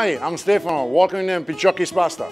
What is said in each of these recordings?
Hi, I'm Stefano, welcome in Picciocchi's Pasta.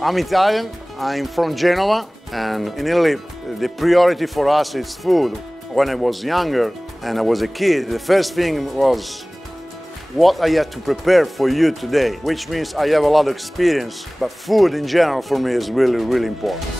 I'm Italian, I'm from Genova, and in Italy the priority for us is food. When I was younger and I was a kid, the first thing was what I had to prepare for you today, which means I have a lot of experience, but food in general for me is really, really important.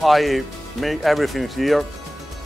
I make everything here,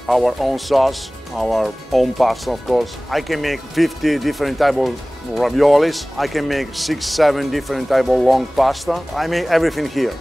our own sauce, our own pasta, of course. I can make 50 different type of raviolis. I can make six, seven different type of long pasta. I make everything here.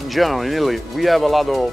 In general, in Italy, we have a lot of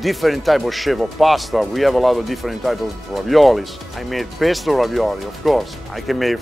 different type of shape of pasta. We have a lot of different type of raviolis. I made pesto ravioli, of course. I can make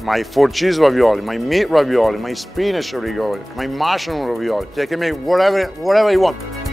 my four cheese ravioli, my meat ravioli, my spinach ravioli, my mushroom ravioli. I can make whatever, whatever you want.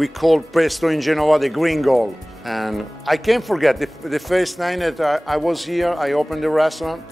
We call pesto in Genova the green gold. And I can't forget the, the first night that I, I, was here, I opened the restaurant,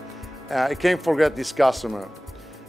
uh, I can't forget this customer.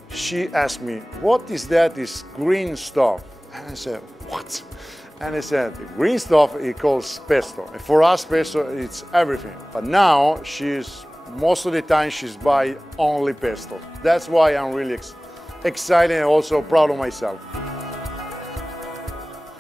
She asked me, what is that, this green stuff? And I said, what? And I said, the green stuff it calls pesto. And for us, pesto, it's everything. But now, she's, most of the time, she's buy only pesto. That's why I'm really ex excited and also proud of myself.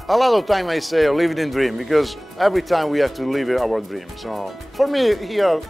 A lot of time I say live in dream because every time we have to live our dream. So for me here,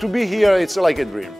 to be here, it's like a dream.